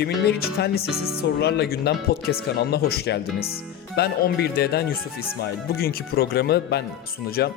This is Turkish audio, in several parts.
Cemil Meriç Fen Lisesi Sorularla Gündem Podcast kanalına hoş geldiniz. Ben 11D'den Yusuf İsmail. Bugünkü programı ben sunacağım.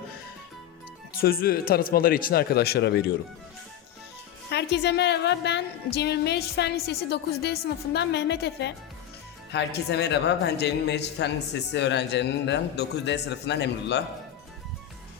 Sözü tanıtmaları için arkadaşlara veriyorum. Herkese merhaba. Ben Cemil Meriç Fen Lisesi 9D sınıfından Mehmet Efe. Herkese merhaba. Ben Cemil Meriç Fen Lisesi öğrencilerinden 9D sınıfından Emrullah.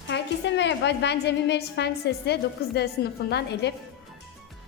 Herkese merhaba. Ben Cemil Meriç Fen Lisesi 9D sınıfından Elif.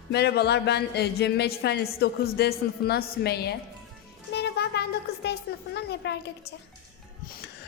Merhabalar ben e, Cemil Meriç Fen Lisesi 9D sınıfından Sümeyye. Merhaba ben 9D sınıfından Ebrar Gökçe.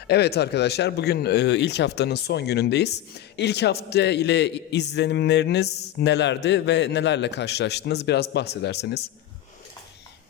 Evet arkadaşlar bugün e, ilk haftanın son günündeyiz. İlk hafta ile izlenimleriniz nelerdi ve nelerle karşılaştınız? Biraz bahsederseniz.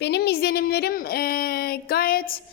Benim izlenimlerim eee, gayet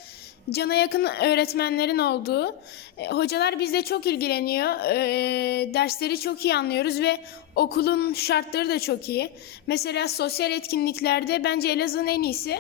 cana yakın öğretmenlerin olduğu. E, hocalar bizle çok ilgileniyor. E, dersleri çok iyi anlıyoruz ve okulun şartları da çok iyi. Mesela sosyal etkinliklerde bence Elazığ'ın en iyisi.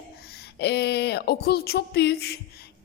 E, okul çok büyük.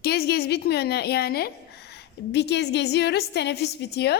Gez gez bitmiyor yani. Bir kez geziyoruz, teneffüs bitiyor.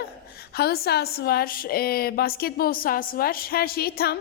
Halı sahası var, e, basketbol sahası var. Her şeyi tam.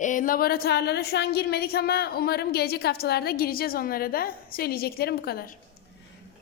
E, laboratuvarlara şu an girmedik ama umarım gelecek haftalarda gireceğiz onlara da. Söyleyeceklerim bu kadar.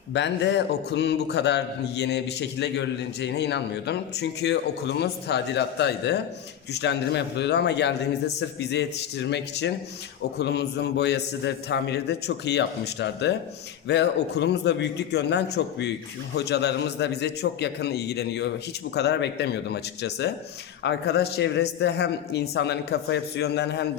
Ben de okulun bu kadar yeni bir şekilde görüleceğine inanmıyordum. Çünkü okulumuz tadilattaydı. Güçlendirme yapılıyordu ama geldiğimizde sırf bizi yetiştirmek için okulumuzun boyasıdır, tamiridir çok iyi yapmışlardı. Ve okulumuz da büyüklük yönden çok büyük. Hocalarımız da bize çok yakın ilgileniyor. Hiç bu kadar beklemiyordum açıkçası. Arkadaş çevresi de hem insanların kafa yapısı yönden hem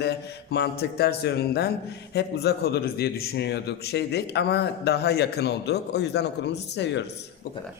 de mantık ders yönünden hep uzak oluruz diye düşünüyorduk. Şeydik ama daha yakın olduk. O yüzden okulumuzu seviyoruz. Bu kadar.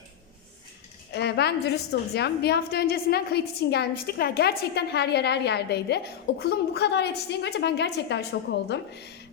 Ee, ben dürüst olacağım. Bir hafta öncesinden kayıt için gelmiştik ve gerçekten her yer her yerdeydi. Okulun bu kadar yetiştiğini görünce ben gerçekten şok oldum.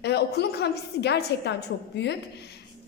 Ee, okulun kampüsü gerçekten çok büyük.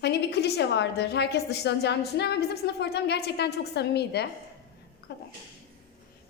Hani bir klişe vardır. Herkes dışlanacağını düşünür ama bizim sınıf ortamı gerçekten çok samimiydi. Bu kadar.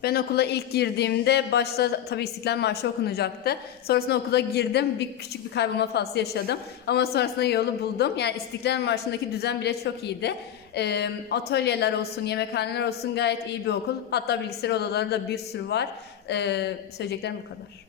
Ben okula ilk girdiğimde başta tabii İstiklal Marşı okunacaktı. Sonrasında okula girdim. Bir küçük bir kaybolma faslı yaşadım. Ama sonrasında yolu buldum. Yani İstiklal Marşı'ndaki düzen bile çok iyiydi. Ee, atölyeler olsun, yemekhaneler olsun gayet iyi bir okul. Hatta bilgisayar odaları da bir sürü var. Ee, söyleyeceklerim bu kadar.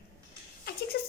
Açıkçası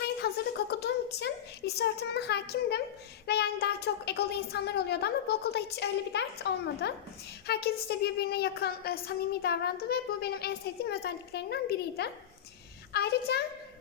geçen yıl hazırlık okuduğum için lise ortamına hakimdim. Ve yani daha çok egolu insanlar oluyordu ama bu okulda hiç öyle bir dert olmadı. Herkes işte birbirine yakın, e, samimi davrandı ve bu benim en sevdiğim özelliklerinden biriydi. Ayrıca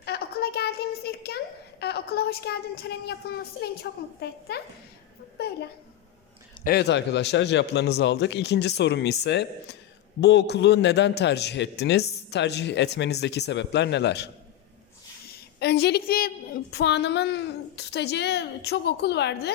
e, okula geldiğimiz ilk gün e, okula hoş geldin töreni yapılması beni çok mutlu etti. Böyle. Evet arkadaşlar cevaplarınızı aldık. İkinci sorum ise bu okulu neden tercih ettiniz? Tercih etmenizdeki sebepler neler? Öncelikle puanımın tutacağı çok okul vardı.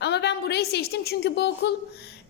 Ama ben burayı seçtim çünkü bu okul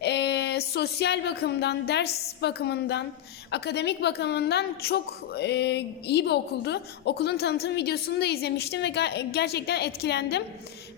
eee, sosyal bakımdan, ders bakımından, akademik bakımından çok eee, iyi bir okuldu. Okulun tanıtım videosunu da izlemiştim ve gerçekten etkilendim.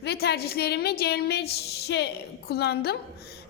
Ve tercihlerimi Meriç'e kullandım.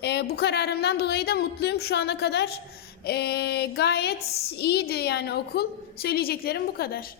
Eee, bu kararımdan dolayı da mutluyum şu ana kadar. eee, gayet iyiydi yani okul. Söyleyeceklerim bu kadar.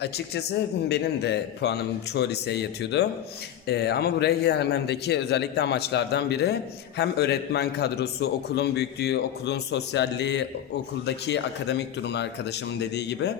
Açıkçası benim de puanım çoğu liseye yetiyordu. Ee, ama buraya gelmemdeki özellikle amaçlardan biri hem öğretmen kadrosu, okulun büyüklüğü, okulun sosyalliği, okuldaki akademik durumlar arkadaşımın dediği gibi.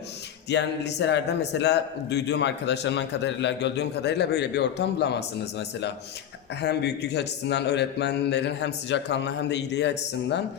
Diğer liselerde mesela duyduğum arkadaşlarımdan kadarıyla, gördüğüm kadarıyla böyle bir ortam bulamazsınız mesela. Hem büyüklük açısından öğretmenlerin hem sıcakkanlı hem de iyiliği açısından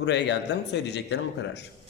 buraya geldim. Söyleyeceklerim bu kadar.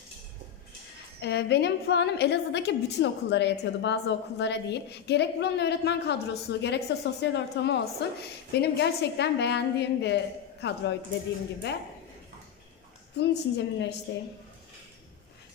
Ee, Benim puanım Elazığ'daki bütün okullara yetiyordu, bazı okullara değil. Gerek buranın öğretmen kadrosu, gerekse sosyal ortamı olsun. Benim gerçekten beğendiğim bir kadroydu dediğim gibi. Bunun için Cemil Meriç'teyim.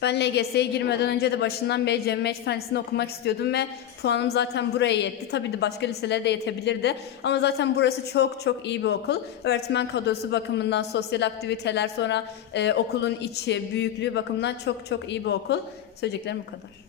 Ben LGS'ye girmeden önce de başından beri Cemil Meriç Fen Lisesi'ni okumak istiyordum ve puanım zaten buraya yetti. Tabii de başka liselere de yetebilirdi. Ama zaten burası çok çok iyi bir okul. Öğretmen kadrosu bakımından, sosyal aktiviteler, sonra e, okulun içi, büyüklüğü bakımından çok çok iyi bir okul. Söyleyeceklerim bu kadar.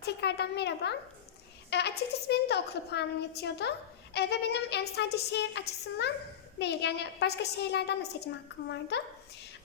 Tekrardan merhaba. E, açıkçası benim de okul puanım yetiyordu. E, ve benim yani sadece şehir açısından değil yani başka şehirlerden de seçim hakkım vardı.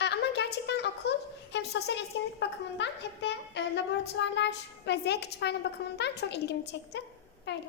E, ama gerçekten okul hem sosyal etkinlik bakımından hem de e, laboratuvarlar ve Z kütüphane bakımından çok ilgimi çekti. Böyle.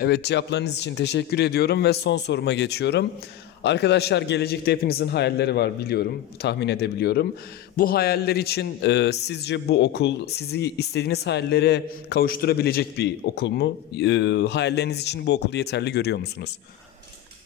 Evet cevaplarınız için teşekkür ediyorum ve son soruma geçiyorum. Arkadaşlar gelecekte hepinizin hayalleri var biliyorum, tahmin edebiliyorum. Bu hayaller için e, sizce bu okul sizi istediğiniz hayallere kavuşturabilecek bir okul mu? E, hayalleriniz için bu okulu yeterli görüyor musunuz?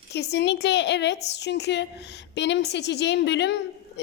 Kesinlikle evet. Çünkü benim seçeceğim bölüm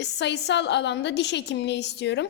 sayısal alanda diş hekimliği istiyorum.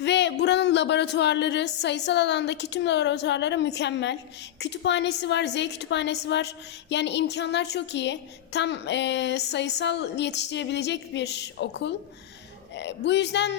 Ve buranın laboratuvarları, sayısal alandaki tüm laboratuvarları mükemmel. Kütüphanesi var, Z kütüphanesi var. Yani imkanlar çok iyi. Tam e, sayısal yetiştirebilecek bir okul. E, bu yüzden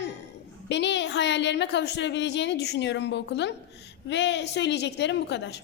beni hayallerime kavuşturabileceğini düşünüyorum bu okulun. Ve söyleyeceklerim bu kadar.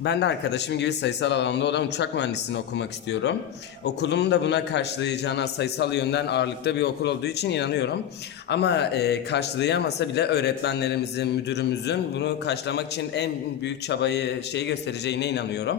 Ben de arkadaşım gibi sayısal alanda olan uçak mühendisliğini okumak istiyorum. Okulumun da buna karşılayacağına sayısal yönden ağırlıkta bir okul olduğu için inanıyorum. Ama e, karşılayamasa bile öğretmenlerimizin, müdürümüzün bunu karşılamak için en büyük çabayı şey göstereceğine inanıyorum.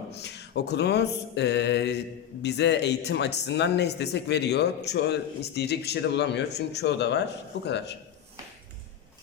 Okulumuz e, bize eğitim açısından ne istesek veriyor. Çoğu isteyecek bir şey de bulamıyor çünkü çoğu da var. Bu kadar.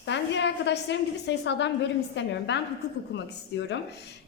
Ben diğer arkadaşlarım gibi sayısaldan bölüm istemiyorum. Ben hukuk okumak istiyorum.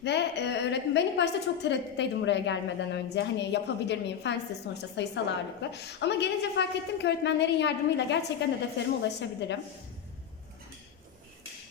Ve e, öğretmen ben ilk başta çok tereddütteydim buraya gelmeden önce. Hani yapabilir miyim? Fen lisesi sonuçta sayısal ağırlıklı. Ama gelince fark ettim ki öğretmenlerin yardımıyla gerçekten hedeflerime ulaşabilirim.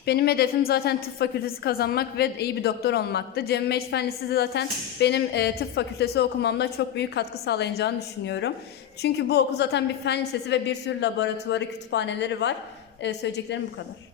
Benim hedefim zaten tıp fakültesi kazanmak ve iyi bir doktor olmaktı. Cem Meriç Fen Lisesi zaten benim e, tıp fakültesi okumamda çok büyük katkı sağlayacağını düşünüyorum. Çünkü bu okul zaten bir fen lisesi ve bir sürü laboratuvarı, kütüphaneleri var. E, söyleyeceklerim bu kadar.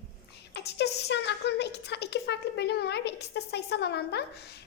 Açıkçası şu an aklımda iki, iki farklı bölüm var ve ikisi de sayısal alanda.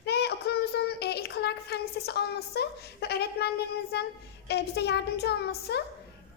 Ve okulumuzun e, ilk olarak fen lisesi olması ve öğretmenlerimizin e, bize yardımcı olması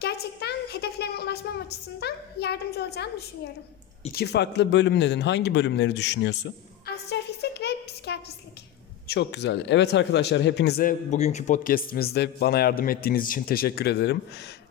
gerçekten hedeflerime ulaşmam açısından yardımcı olacağını düşünüyorum. İki farklı bölüm dedin. Hangi bölümleri düşünüyorsun? Astrofizik ve psikiyatristlik. Çok güzel. Evet arkadaşlar hepinize bugünkü podcast'imizde bana yardım ettiğiniz için teşekkür ederim.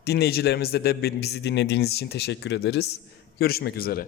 Dinleyicilerimizde de bizi dinlediğiniz için teşekkür ederiz. Görüşmek üzere.